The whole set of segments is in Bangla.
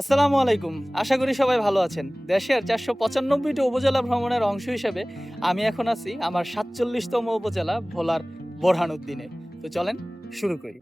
আসসালামু আলাইকুম। আশা করি সবাই ভালো আছেন। দেশের চারশো পঁচানব্বইটি উপজেলা ভ্রমণের অংশ হিসেবে আমি এখন আছি আমার সাতচল্লিশতম উপজেলা ভোলার বোরহানুদ্দিনে। তো চলেন শুরু করি।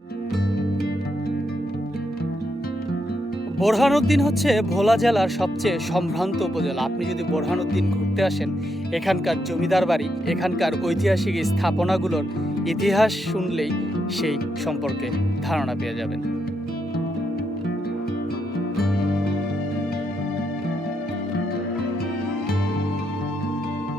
বোরহানুদ্দিন হচ্ছে ভোলা জেলার সবচেয়ে সম্ভ্রান্ত উপজেলা। আপনি যদি বোরহানুদ্দিন ঘুরতে আসেন, এখানকার জমিদার বাড়ি, এখানকার ঐতিহাসিক স্থাপনাগুলোর ইতিহাস শুনলেই সেই সম্পর্কে ধারণা পেয়ে যাবেন।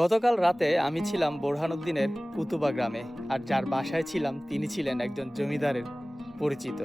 গতকাল রাতে আমি ছিলাম বোরহানুদ্দিনের কুতুবা গ্রামে, আর যার বাসায় ছিলাম তিনি ছিলেন একজন জমিদারের পরিচিত।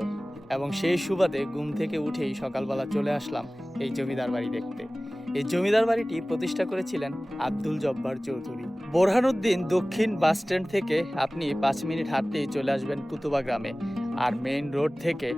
এবং সেই সুবাদে ঘুম থেকে উঠেই সকালবেলা চলে আসলাম এই জমিদার বাড়ি দেখতে। এই জমিদার বাড়িটি প্রতিষ্ঠা করেছিলেন আব্দুল জব্বার চৌধুরী। বোরহানুদ্দিন দক্ষিণ বাস স্ট্যান্ড থেকে আপনি পাঁচ মিনিট হাঁটতেই চলে আসবেন কুতুবা গ্রামে, আর মেইন রোড থেকে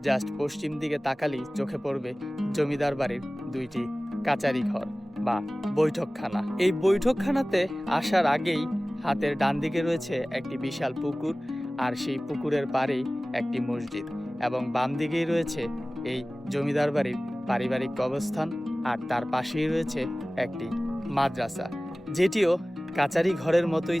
জাস্ট পশ্চিম দিকে তাকালেই চোখে পড়বে জমিদার বাড়ির দুইটি কাচারি ঘর। বা বৈঠকখানা। এই বৈঠকখানাতে আসার আগেই হাতের ডান দিকে রয়েছে একটি বিশাল পুকুর আর সেই পুকুরের পাড়েই একটি মসজিদ এবং বাম দিকেই রয়েছে এই জমিদার বাড়ির পারিবারিক অবস্থান আর তার পাশেই রয়েছে একটি মাদ্রাসা। যেটিও কাচারি ঘরের মতোই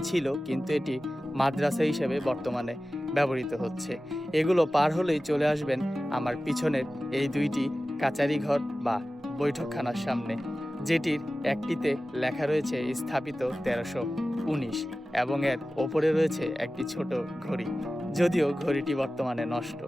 ছিল কিন্তু এটি মাদ্রাসা হিসেবে বর্তমানে ব্যবহৃত হচ্ছে। এগুলো পার হলেই চলে আসবেন আমার পিছনের এই দুইটি কাচারি ঘর বা বৈঠকখানার সামনে। যেটির একটিতে লেখা রয়েছে, স্থাপিত তেরোশো উনিশ এবং এর ওপরে রয়েছে একটি ছোট ঘড়ি। যদিও ঘড়িটি বর্তমানে নষ্ট।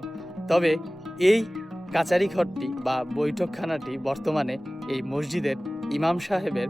তবে এই কাচারি ঘরটি বা বৈঠকখানাটি বর্তমানে এই মসজিদের ইমাম সাহেবের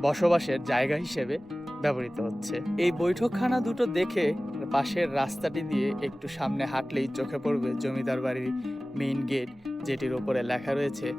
বসবাসের জায়গা হিসেবে ব্যবহৃত হচ্ছে। এই বৈঠকখানা দুটো দেখে পাশের রাস্তাটি দিয়ে একটু সামনে হাঁটলেই চোখে পড়বে জমিদার বাড়ির মেইন গেট যেটির ওপরে লেখা রয়েছে,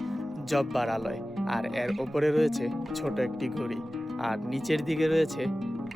জব্বার আলয় আর এর ওপরে রয়েছে ছোট একটি ঘড়ি, আর নিচের দিকে রয়েছে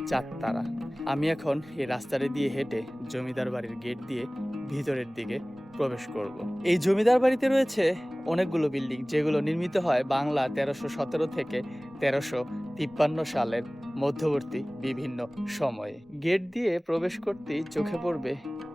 চারতারা আমি এখন এই রাস্তাটি দিয়ে হেঁটে জমিদার বাড়ির গেট দিয়ে ভিতরের দিকে প্রবেশ করব। এই জমিদার বাড়িতে রয়েছে অনেকগুলো বিল্ডিং, যেগুলো নির্মিত হয় বাংলা তেরোশো সতেরো থেকে তেরোশো তিপ্পান্ন সালের মধ্যবর্তী বিভিন্ন সময়ে গেট দিয়ে প্রবেশ করতেই চোখে পড়বে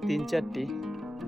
তিন চারটি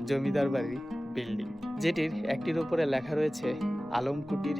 জমিদার বাড়ির বিল্ডিং, যেটির একটির উপরে লেখা রয়েছে আলমকুটির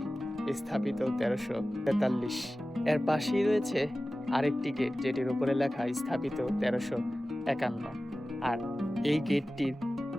স্থাপিত তেরোশো তেতাল্লিশ। এর পাশেই রয়েছে আরেকটি গেট যেটির উপরে লেখা স্থাপিত তেরোশো একান্ন। আর এই গেটটির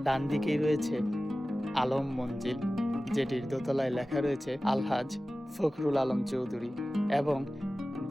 ডান দিকেই রয়েছে আলম মঞ্জিল, যেটির দোতলায় লেখা রয়েছে আলহাজ ফখরুল আলম চৌধুরী এবং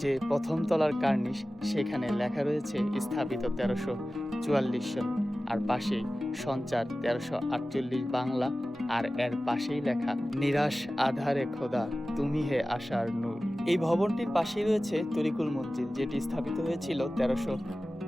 যে প্রথম তলার কার্নিশ, সেখানে লেখা রয়েছে স্থাপিত তেরোশো চুয়াল্লিশ সন আর পাশেই সঞ্চার তেরোশো আটচল্লিশ বাংলা, আর এর পাশেই লেখা, নিরাশ আধারে খোদা, তুমি হে আশার নূর। এই ভবনটির পাশেই রয়েছে তরিকুল মসজিদ যেটি স্থাপিত হয়েছিল তেরোশো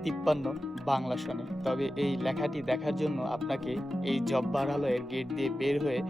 তিপ্পান্ন বাংলা সনে। তবে এই লেখাটি দেখার জন্য আপনাকে এই জব্বার আলয়ের গেট দিয়ে বের হয়ে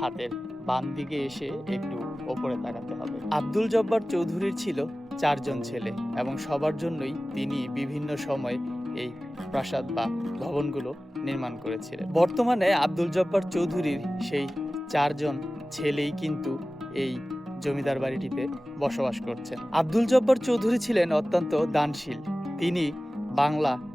হাতের বাম দিকে এসে একটু ওপরে তাকাতে হবে। আব্দুল জব্বার চৌধুরীর ছিল চারজন ছেলে, এবং সবার জন্যই তিনি বিভিন্ন সময় এই প্রাসাদ বা ভবনগুলো নির্মাণ করেছিলেন। বর্তমানে আব্দুল জব্বার চৌধুরীর সেই চারজন ছেলেই কিন্তু এই জমিদার বাড়িটিতে বসবাস করছেন। আব্দুল জব্বার চৌধুরী ছিলেন অত্যন্ত দানশীল। তিনি বাংলা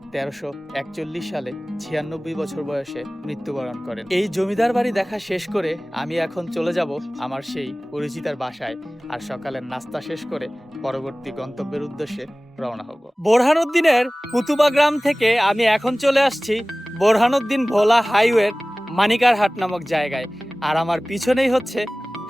তেরোশো একচল্লিশ সালে ছিয়ানব্বই বছর বয়সে মৃত্যুবরণ করেন। এই জমিদার বাড়ি দেখা শেষ করে আমি এখন চলে যাব আমার সেই পরিচিতার বাসায় আর সকালের নাস্তা শেষ করে পরবর্তী গন্তব্যের উদ্দেশ্যে রওনা হব। বোরহানুদ্দিনের কুতুবা গ্রাম থেকে আমি এখন চলে আসছি বোরহানুদ্দিন ভোলা হাইওয়ের মানিকারহাট নামক জায়গায় আর আমার পিছনেই হচ্ছে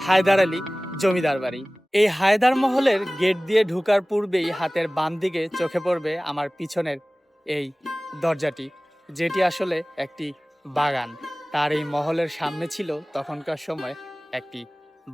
হায়দার আলী জমিদার বাড়ি। এই হায়দার মহলের গেট দিয়ে ঢুকার পূর্বেই হাতের বাম দিকে চোখে পড়বে আমার পিছনের এই দরজাটি, যেটি আসলে একটি বাগান। তার এই মহলের সামনে ছিল তখনকার সময় একটি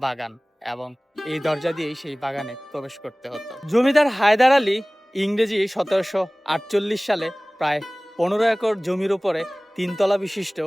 বাগান এবং এই দরজা দিয়েই সেই বাগানে প্রবেশ করতে হতো। জমিদার হায়দার আলী ইংরেজি সতেরোশো আটচল্লিশ সালে প্রায় পনেরো একর জমির উপরে তিনতলা বিশিষ্ট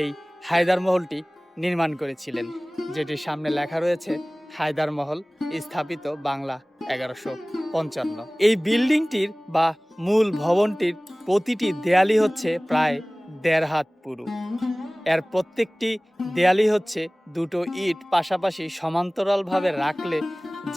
এই হায়দার মহলটি নির্মাণ করেছিলেন, যেটির সামনে লেখা রয়েছে হায়দার মহল, স্থাপিত বাংলা এগারোশো পঞ্চান্ন। এই বিল্ডিংটির বা মূল ভবনটির প্রতিটি দেয়ালি হচ্ছে প্রায় দেড় হাত পুরু। এর প্রত্যেকটি দেয়ালি হচ্ছে দুটো ইট পাশাপাশি সমান্তরালভাবে রাখলে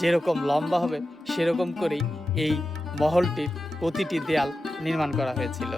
যেরকম লম্বা হবে, সেরকম করেই এই মহলটির প্রতিটি দেয়াল নির্মাণ করা হয়েছিল।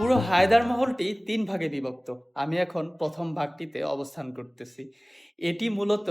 পুরো হায়দার মহলটি তিন ভাগে বিভক্ত। আমি এখন প্রথম ভাগটিতে অবস্থান করতেছি। এটি মূলত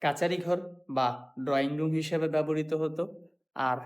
কাচারি ঘর বা ড্রয়িং রুম হিসেবে ব্যবহৃত হতো। আর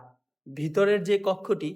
ভিতরের যে কক্ষটি,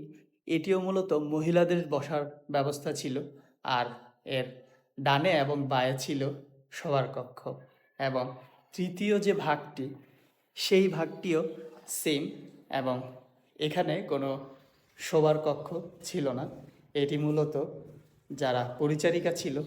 এটিও মূলত মহিলাদের বসার ব্যবস্থা ছিল। আর এর ডানে এবং বায়ে ছিল শোয়ার কক্ষ। এবং তৃতীয় যে ভাগটি, সেই ভাগটিও সেম এবং এখানে কোনো শোবার কক্ষ ছিল না। এটি মূলত যারা পরিচারিকা ছিল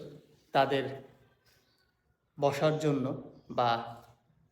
তাদের বসার জন্য বা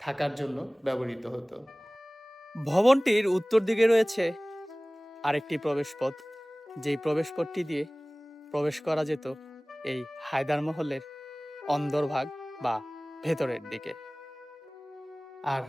থাকার জন্য ব্যবহৃত হতো। ভবনটির উত্তর দিকে রয়েছে আরেকটি প্রবেশপথ। যেই প্রবেশপথটি দিয়ে প্রবেশ করা যেত এই হায়দার মহলের অন্দরভাগ বা ভেতরের দিকে। আর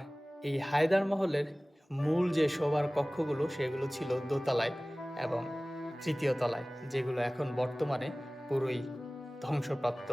এই হায়দার মহলের মূল যে শোবার কক্ষগুলো সেগুলো ছিল দোতলায় এবং তৃতীয় তলায়, যেগুলো এখন বর্তমানে পুরোই ধ্বংসপ্রাপ্ত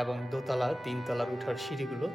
এবং দোতলা তিনতলার উঠার সিঁড়িগুলো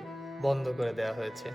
বন্ধ করে দেওয়া হয়েছে।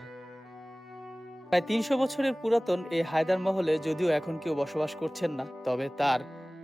প্রায় তিনশো বছরের পুরাতন এই হায়দার মহলে যদিও এখন কেউ বসবাস করছেন না, তবে তার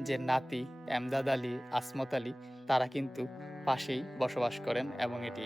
যে নাতি এমদাদ আলী, আসমত আলী, তারা কিন্তু পাশেই বসবাস করেন এবং এটি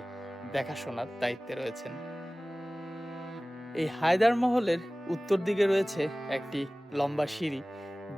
দেখাশোনার দায়িত্বে রয়েছেন। এই হায়দার মহলের উত্তর দিকে রয়েছে একটি লম্বা সিঁড়ি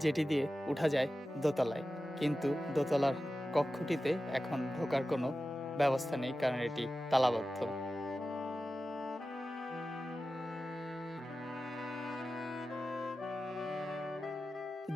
যেটি দিয়ে উঠা যায় দোতলায়। কিন্তু দোতলার কক্ষটিতে এখন ঢোকার কোনো ব্যবস্থা নেই, কারণ এটি তালাবদ্ধ।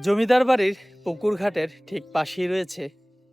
জমিদার বাড়ির পুকুর ঘাটের ঠিক পাশেই রয়েছে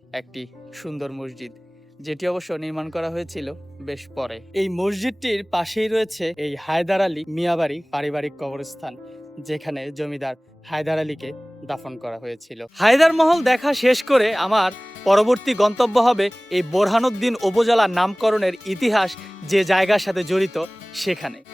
একটি সুন্দর মসজিদ, যেটি অবশ্য নির্মাণ করা হয়েছিল বেশ পরে। এই মসজিদটির পাশেই রয়েছে এই হায়দার আলী মিয়াবাড়ি পারিবারিক কবরস্থান। যেখানে জমিদার হায়দার আলীকে দাফন করা হয়েছিল। হায়দার মহল দেখা শেষ করে আমার পরবর্তী গন্তব্য হবে এই বোরহানুদ্দিন উপজেলা নামকরণের ইতিহাস যে জায়গার সাথে জড়িত সেখানে।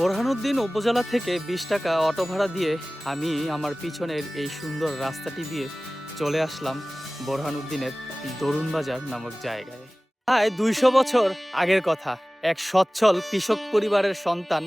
বোরহানুদ্দিন উপজেলা থেকে বিশ টাকা অটো ভাড়া দিয়ে আমি আমার পিছনের এই সুন্দর রাস্তাটি দিয়ে চলে আসলাম বোরহানুদ্দিনের দরুন বাজার নামক জায়গায়। প্রায় দুইশো বছর আগের কথা, এক সচ্ছল কৃষক পরিবারের সন্তান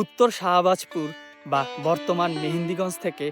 উত্তর শাহবাজপুর বা বর্তমান মেহেন্দিগঞ্জ থেকে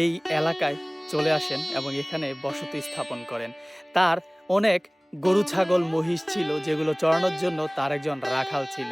এই এলাকায় চলে আসেন এবং এখানে বসতি স্থাপন করেন। তার অনেক গরু, ছাগল, মহিষ ছিল যেগুলো চড়ানোর জন্য তার একজন রাখাল ছিল।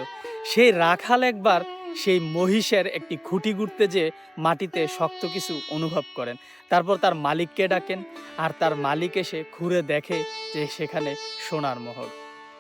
সেই রাখাল একবার সেই মহিষের একটি খুঁটি গুড়তে যে মাটিতে শক্ত কিছু অনুভব করেন। তারপর তার মালিককে ডাকেন আর তার মালিক এসে ঘুরে দেখে যে সেখানে সোনার মহল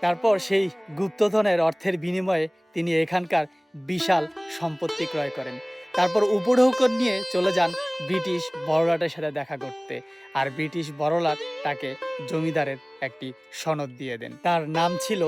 তারপর সেই গুপ্তধনের অর্থের বিনিময়ে তিনি এখানকার বিশাল সম্পত্তি ক্রয় করেন। তারপর উপঢৌকন নিয়ে চলে যান ব্রিটিশ বড়লাটের সাথে দেখা করতে আর ব্রিটিশ বড়লাট তাকে জমিদারের একটি সনদ দিয়ে দেন। তার নাম ছিল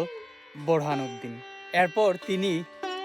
বোরহানুদ্দিন এরপর তিনি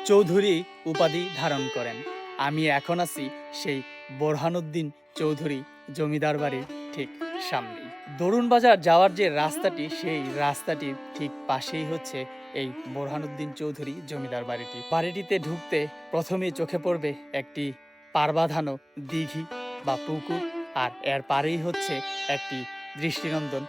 চৌধুরী উপাধি ধারণ করেন। আমি এখন আছি সেই বোরহানুদ্দিন চৌধুরী জমিদার বাড়ির ঠিক সামনে দরুন বাজার যাওয়ার যে রাস্তাটি, সেই রাস্তাটির ঠিক পাশেই হচ্ছে এই বোরহানুদ্দিন চৌধুরী জমিদার বাড়িটি। বাড়িটিতে ঢুকতে প্রথমেই চোখে পড়বে একটি পারবাধানো দিঘি বা পুকুর আর এর পারেই হচ্ছে একটি দৃষ্টিনন্দন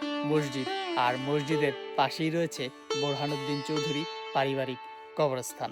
মসজিদ আর মসজিদের পাশেই রয়েছে বোরহানুদ্দিন চৌধুরী পারিবারিক কবরস্থান।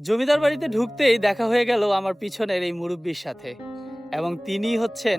জমিদার বাড়িতে ঢুকতেই দেখা হয়ে গেল আমার পিছনের এই মুরব্বীর সাথে এবং তিনি হচ্ছেন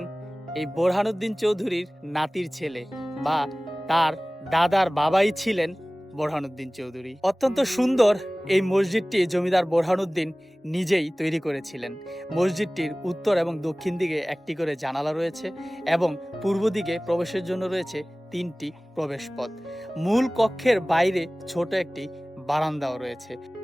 এই বোরহানুদ্দিন চৌধুরীর নাতির ছেলে বা তার দাদার বাবাই ছিলেন বোরহানুদ্দিন চৌধুরী। অত্যন্ত সুন্দর এই মসজিদটি জমিদার বোরহানুদ্দিন নিজেই তৈরি করেছিলেন। মসজিদটির উত্তর এবং দক্ষিণ দিকে একটি করে জানালা রয়েছে এবং পূর্ব দিকে প্রবেশের জন্য রয়েছে তিনটি প্রবেশপথ। মূল কক্ষের বাইরে ছোট একটি বারান্দাও রয়েছে।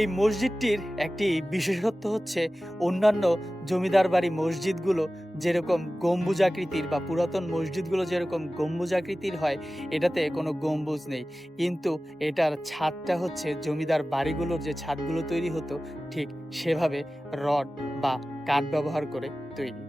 এই মসজিদটির একটি বিশেষত্ব হচ্ছে অন্যান্য জমিদার বাড়ি মসজিদগুলো যেরকম গম্বুজাকৃতির বা পুরাতন মসজিদগুলো যেরকম গম্বুজাকৃতির হয়, এটাতে কোনো গম্বুজ নেই। কিন্তু এটার ছাদটা হচ্ছে জমিদার বাড়িগুলোর যে ছাদগুলো তৈরি হতো, ঠিক সেভাবে রড বা কাঠ ব্যবহার করে তৈরি।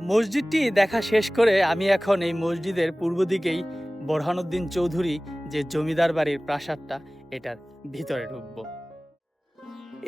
মসজিদটি দেখা শেষ করে আমি এখন এই মসজিদের পূর্ব দিকেই বোরহানুদ্দিন চৌধুরী যে জমিদার বাড়ির প্রাসাদটা, এটার ভিতরে ঢুকবো।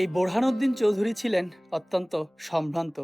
এই বোরহানুদ্দিন চৌধুরী ছিলেন অত্যন্ত সম্ভ্রান্ত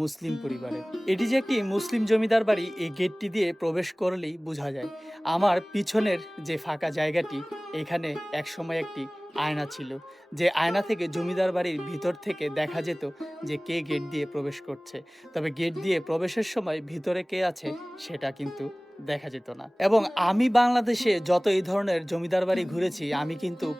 মুসলিম পরিবারের এটি যে একটি মুসলিম জমিদার বাড়ি, এই গেটটি দিয়ে প্রবেশ করলেই বোঝা যায়, আমার পিছনের যে ফাঁকা জায়গাটি, এখানে একসময় একটি আয়না ছিল, যে আয়না থেকে জমিদার বাড়ির ভিতর থেকে দেখা যেত যে কে গেট দিয়ে প্রবেশ করছে। তবে গেট দিয়ে প্রবেশের সময় ভিতরে কে আছে, সেটা কিন্তু দেখা যেত না। এবং আমি বাংলাদেশে যত এই ধরনের জমিদার বাড়ি ঘুরেছি, আমি কিন্তু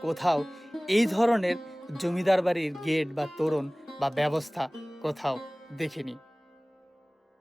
কোথাও এই ধরনের জমিদার বাড়ির গেট বা তোরণ বা ব্যবস্থা কোথাও দেখিনি।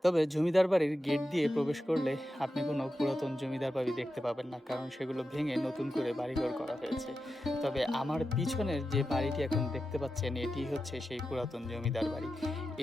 তবে জমিদার বাড়ির গেট দিয়ে প্রবেশ করলে আপনি কোনো পুরাতন জমিদার বাড়ি দেখতে পাবেন না, কারণ সেগুলো ভেঙে নতুন করে বাড়িঘর করা হয়েছে। তবে আমার পিছনের যে বাড়িটি এখন দেখতে পাচ্ছেন, এটি হচ্ছে সেই পুরাতন জমিদার বাড়ি।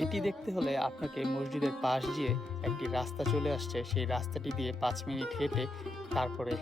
এটি দেখতে হলে আপনাকে মসজিদের পাশ দিয়ে একটি রাস্তা চলে আসছে। সেই রাস্তাটি দিয়ে পাঁচ মিনিট হেঁটে তারপরে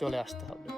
চলে আসতে হবে।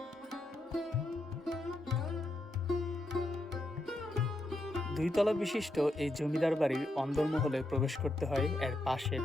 দুইতলা বিশিষ্ট এই জমিদার বাড়ির অন্দরমহলে প্রবেশ করতে হয় এর পাশে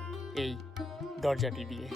এই দরজাটি দিয়ে।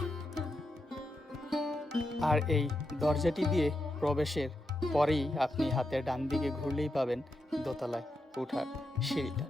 আর এই দরজাটি দিয়ে প্রবেশের পরেই আপনি হাতের ডান দিকে ঘুরলেই পাবেন দোতলায় ওঠার সিঁড়িটা।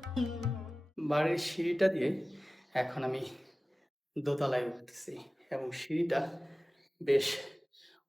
বাড়ির সিঁড়িটা দিয়ে এখন আমি দোতলায় উঠতেছি এবং সিঁড়িটা বেশ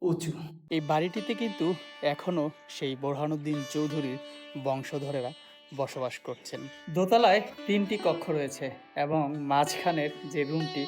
উঁচু। এই বাড়িটিতে কিন্তু এখনও সেই বোরহানুদ্দিন চৌধুরীর বংশধরেরা বসবাস করছেন। দোতলায় তিনটি কক্ষ রয়েছে এবং মাঝখানের যে রুমটি,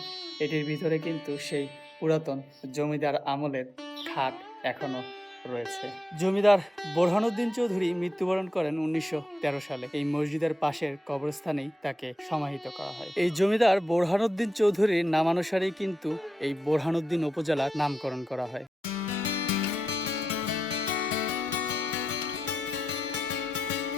এটির ভিতরে কিন্তু সেই পুরাতন জমিদার আমলের খাট এখনও রয়েছে। জমিদার বোরহানুদ্দিন চৌধুরী মৃত্যুবরণ করেন উনিশশো তেরো সালে। এই মসজিদের পাশের কবরস্থানেই তাকে সমাহিত করা হয়। এই জমিদার বোরহানুদ্দিন চৌধুরীর নামানুসারেই কিন্তু এই বোরহানুদ্দিন উপজেলার নামকরণ করা হয়।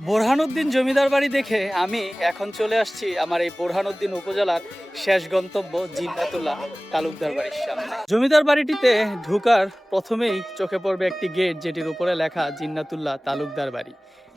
বোরহানুদ্দিন জমিদার বাড়ি দেখে আমি এখন চলে আসছি আমার এই বোরহানুদ্দিন উপজেলার শেষ গন্তব্য জিন্নাতুল্লাহ তালুকদার বাড়ির সামনে। জমিদার বাড়িটিতে ঢুকার প্রথমেই চোখে পড়বে একটি গেট যেটির উপরে লেখা জিন্নাতুল্লাহ তালুকদার বাড়ি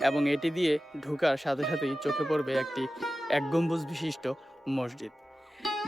এবং এটি দিয়ে ঢুকার সাথে সাথেই চোখে পড়বে একটি এক গম্বুজ বিশিষ্ট মসজিদ,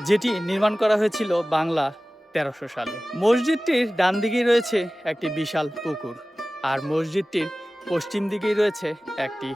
যেটি নির্মাণ করা হয়েছিল বাংলা তেরোশো সালে। মসজিদটির ডান দিকেই রয়েছে একটি বিশাল পুকুর আর মসজিদটির পশ্চিম দিকেই রয়েছে একটি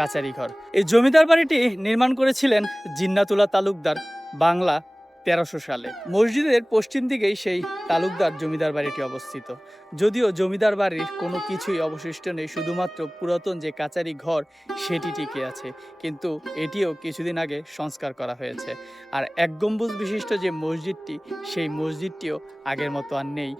কাচারি ঘর। এই জমিদার বাড়িটি নির্মাণ করেছিলেন জিন্নাতুলা তালুকদার বাংলা তেরোশো সালে। মসজিদের পশ্চিম দিকেই সেই তালুকদার জমিদার বাড়িটি অবস্থিত। যদিও জমিদার বাড়ির কোনো কিছুই অবশিষ্ট নেই, শুধুমাত্র পুরাতন যে কাচারি ঘর, সেটি টিকে আছে। কিন্তু এটিও কিছুদিন আগে সংস্কার করা হয়েছে। আর এক গম্বুজ বিশিষ্ট যে মসজিদটি, সেই মসজিদটিও আগের মতো আর নেই।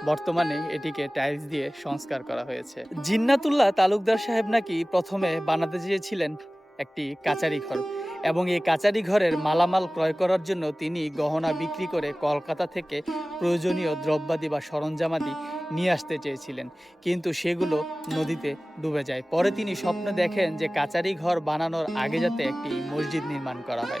বর্তমানে এটিকে টাইলস দিয়ে সংস্কার করা হয়েছে। জিন্নাতুল্লাহ তালুকদার সাহেব নাকি প্রথমে বানাতে চেয়েছিলেন একটি কাচারি ঘর। এবং এই কাচারি ঘরের মালামাল ক্রয় করার জন্য তিনি গহনা বিক্রি করে কলকাতা থেকে প্রয়োজনীয় দ্রব্যাদি বা সরঞ্জামাদি নিয়ে আসতে চেয়েছিলেন। কিন্তু সেগুলো নদীতে ডুবে যায়। পরে তিনি স্বপ্ন দেখেন যে কাচারি ঘর বানানোর আগে যাতে একটি মসজিদ নির্মাণ করা হয়।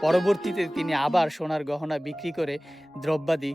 পরবর্তীতে তিনি আবার সোনার গহনা বিক্রি করে দ্রব্যাদি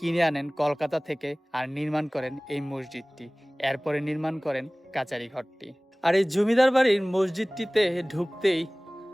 কিনে আনেন কলকাতা থেকে আর নির্মাণ করেন এই মসজিদটি। এরপরে নির্মাণ করেন কাচারি ঘরটি। আর এই জমিদার বাড়ির মসজিদটিতে ঢুকতেই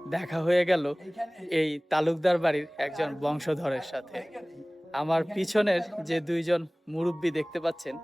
দেখা হয়ে গেল এই তালুকদার বাড়ির একজন বংশধরের সাথে। আমার পিছনের যে দুইজন মুরব্বী দেখতে পাচ্ছেন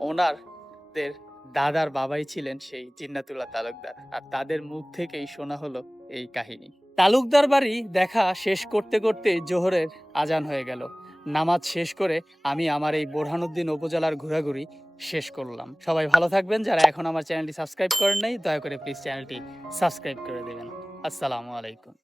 ওনারদের দাদার বাবাই ছিলেন সেই জিন্নাতুল্লাহ তালুকদার। আর তাদের মুখ থেকেই শোনা হলো এই কাহিনী। তালুকদার বাড়ি দেখা শেষ করতে করতে জোহরের আজান হয়ে গেল। নামাজ শেষ করে আমি আমার এই বোরহানুদ্দিন উপজেলার ঘোরাঘুরি শেষ করলাম। সবাই ভালো থাকবেন। যারা এখন আমার চ্যানেলটি সাবস্ক্রাইব করেন নাই দয়া করে প্লিজ চ্যানেলটি সাবস্ক্রাইব করে দেবেন। আসসালামু আলাইকুম।